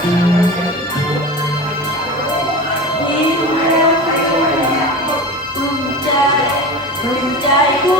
ใจรุ่นใจรุ่นใจผู้